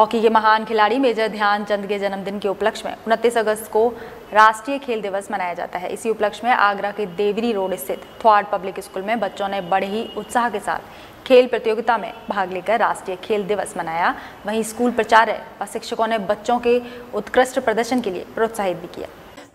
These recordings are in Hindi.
हॉकी के महान खिलाड़ी मेजर ध्यानचंद के जन्मदिन के उपलक्ष्य में उनतीस अगस्त को राष्ट्रीय खेल दिवस मनाया जाता है। इसी उपलक्ष्य में आगरा के देवरी रोड स्थित थ्वाड पब्लिक स्कूल में बच्चों ने बड़े ही उत्साह के साथ खेल प्रतियोगिता में भाग लेकर राष्ट्रीय खेल दिवस मनाया। वहीं स्कूल प्राचार्य व शिक्षकों ने बच्चों के उत्कृष्ट प्रदर्शन के लिए प्रोत्साहित भी किया।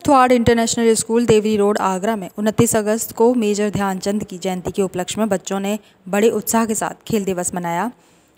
थ्वाड international school Deori road Agra में उनतीस अगस्त को मेजर ध्यानचंद की जयंती के उपलक्ष्य में बच्चों ने बड़े उत्साह के साथ खेल दिवस मनाया।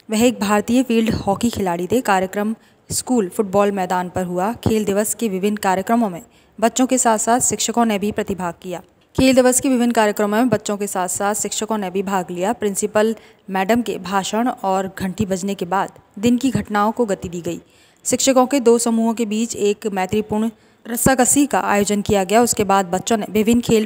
वह एक भारतीय फ़ील्ड हॉकी खिलाड़ी थे। कार्यक्रम स्कूल फुटबॉल मैदान पर हुआ। खेल दिवस के विभिन्न कार्यक्रमों में बच्चों के साथ साथ शिक्षकों ने भी प्रतिभाग किया। खेल दिवस के विभिन्न कार्यक्रमों में बच्चों के साथ साथ शिक्षकों ने भी भाग लिया। प्रिंसिपल मैडम के भाषण और घंटी बजने के बाद दिन की घटनाओं को गति दी गई। शिक्षकों के दो समूहों के बीच एक मैत्रीपूर्ण रस्साकसी का आयोजन किया गया। उसके बाद बच्चों ने विभिन्न खेल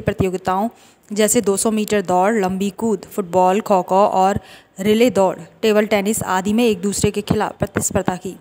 प्रतियोगिताओं जैसे 200 मीटर दौड़ लंबी कूद फुटबॉल खो खो और रिले दौड़ टेबल टेनिस आदि में एक दूसरे के खिलाफ प्रतिस्पर्धा की।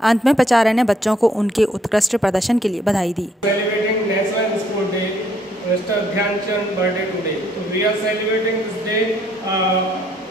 अंत में प्राचार्य ने बच्चों को उनके उत्कृष्ट प्रदर्शन के लिए बधाई दी।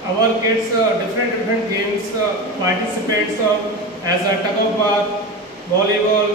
Our kids uh, different different games uh, participants uh, as a tug of war volleyball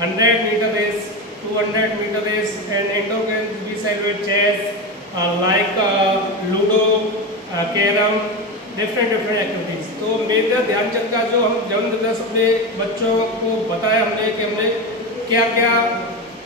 100 meter race 200 meter race and indoor games we celebrate chess uh, like uh, ludo uh, carrom different different activities तो मेजर ध्यानचंद का जो हम जन्मदिवस अपने बच्चों को बताया हमने कि हमने क्या क्या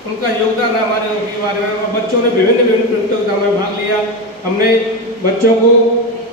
उनका योगदान है हमारे के बारे में और बच्चों ने विभिन्न विभिन्न प्रतियोगिताओं में भाग लिया। हमने बच्चों को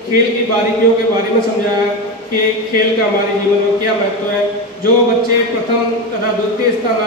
खेल की बारीकियों के बारे में समझाया कि खेल का हमारे जीवन में क्या महत्व है। जो बच्चे प्रथम तथा द्वितीय स्थान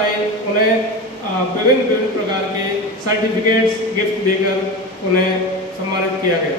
विभिन्न विभिन्न प्रकार के सर्टिफिकेट्स गिफ्ट देकर उन्हें सम्मानित किया गया।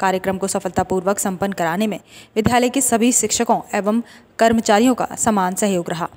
कार्यक्रम को सफलतापूर्वक संपन्न कराने में विद्यालय के सभी शिक्षकों एवं कर्मचारियों का समान सहयोग रहा।